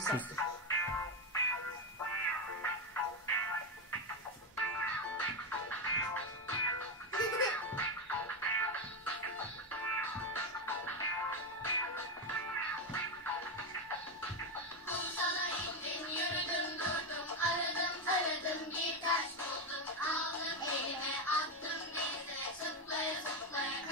sesli. Kumsala